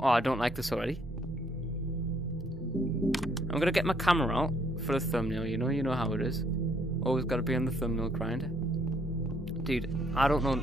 Oh, I don't like this already. I'm gonna get my camera out for the thumbnail, you know, you know how it is. Always gotta be on the thumbnail grind. Dude, I don't know.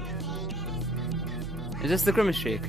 Is this the Grimace Shake?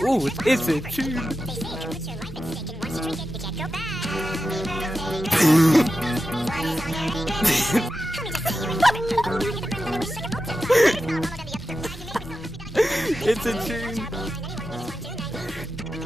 Ooh, it's, it's a tune! It's a tune!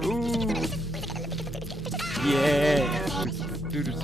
Ooh! Yeah! Dude,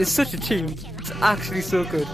it's such a tune. It's actually so good.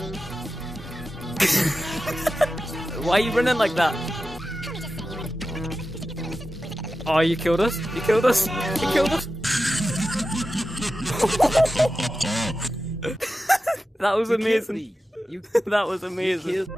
Why are you running like that? Oh, you killed us. You killed us. You killed us. that was amazing. You That was amazing.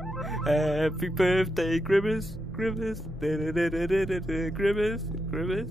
Happy birthday, Grimace. Grimace. Grimace. Grimace.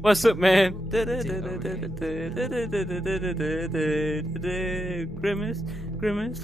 What's up, man? Grimace. Grimace.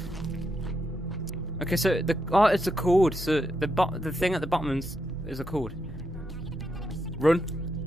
Okay, so the oh, it's a code. So the bo- the thing at the bottom is, is a code. Run,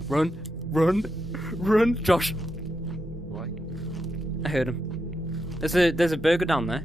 run, run, run, Josh. What? I heard him. There's a there's a burger down there.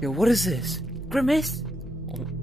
Yo, what is this? Grimace?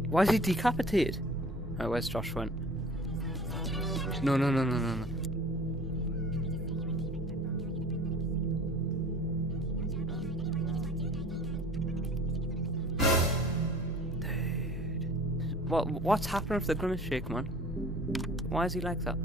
Why is he decapitated? Oh, where's Josh went? No, no, no, no, no, no. Dude. What, what's happening with the Grimace Shake, man? Why is he like that?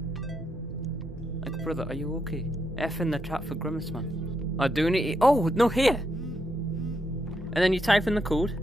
Like, brother, are you okay? F in the chat for Grimace, man. Oh, doing it. Oh, no, here! And then you type in the code.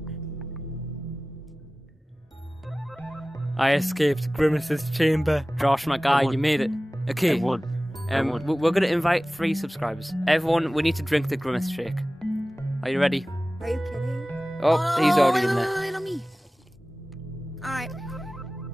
I escaped Grimace's chamber. Josh, my guy, you made it. Okay. I won. I Um, won. we- we're gonna invite three subscribers. Everyone, we need to drink the Grimace shake. Are you ready? Are you kidding? Oh, he's already in wait, there. wait, wait, on me. Alright.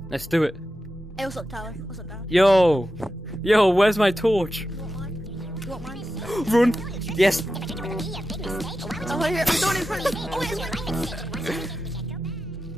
Let's do it. Hey, what's up, Tyler? What's up, Tyler? Yo, yo, where's my torch? You want mine? You want mine? Run! Yes. Oh, here. I'm throwing it in front of you. Wait, it's mine.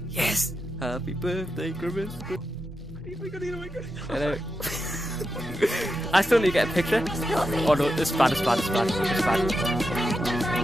Yes. Happy birthday, Grimace. My god, my god. Hello. I still need to get a picture. Oh no, it's bad, it's bad, it's bad, it's bad.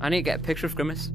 I need to get a picture of Grimace.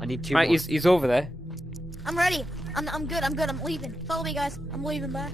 I need two Right, more. he's, he's over there. I'm ready. I'm, I'm good. I'm good. I'm leaving. Follow me, guys. I'm leaving. Bye.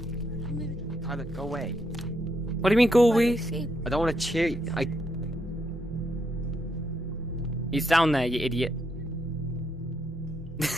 I'm leaving. Tyler, go away. What do you mean, go away? I don't want to cheer you. I. He's down there, you idiot.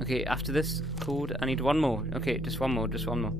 okay, after this code, I need one more. Okay, just one more, just one more.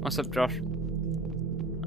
What's up, Josh?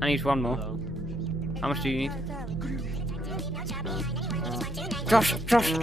I need one more. Hello. How much do you need? Tyler, Tyler. Josh, Josh!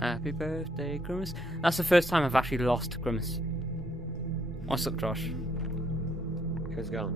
Happy birthday, Grimace. That's the first time I've actually lost Grimace. What's up, Josh? Who's going?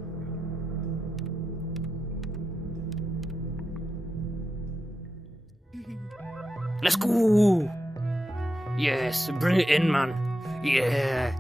Let's go! Yes, bring it in, man. Yeah.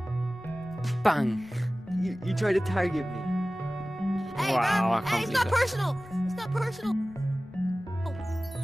Bang. You, you tried to target me. Hey, Wow, I man. can't Hey, it's not it. personal. It's not personal.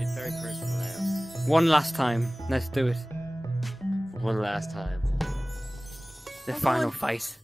It's very personal now. One last time. Let's do it. One last time. The I'm final going. fight.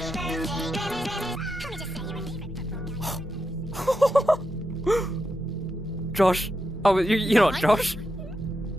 Josh. Oh, you, you're not Josh.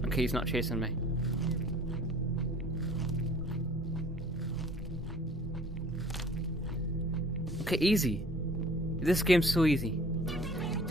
Okay, he's not chasing me. Okay, easy. This game's so easy.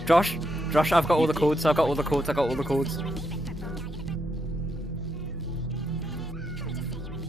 Josh, Josh, I've got all the codes. I've got all the codes. I've got all the codes.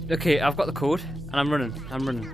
Okay, I've got the code, and I'm running. I'm running.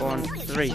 One, three.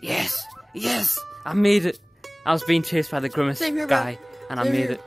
Yes, yes, I made it. I was being chased by the grimace here, guy, and I made here. it.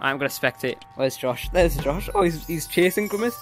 I'm gonna spectate. Where's Josh? There's Josh. Oh, he's he's chasing grimace.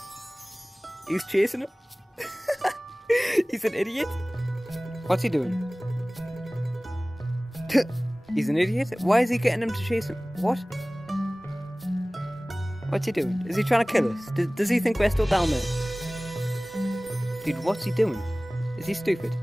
He's chasing him. he's an idiot. What's he doing? He's an idiot. Why is he getting him to chase him? What? What's he doing? Is he trying to kill us? Does, does he think we're still down there? Dude, what's he doing? Is he stupid?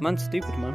Man's stupid, man.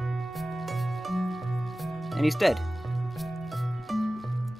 And he's dead.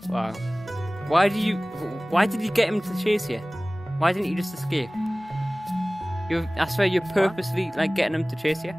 Wow. Why did you? Why did you get him to chase you? Why didn't you just escape? You, I swear, you're purposely like getting him to chase you.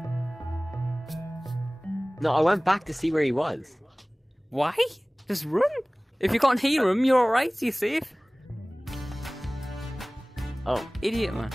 No, I went back to see where he was. Why? Just run. If you can't hear him, you're alright. You're safe. Oh, Idiot, man.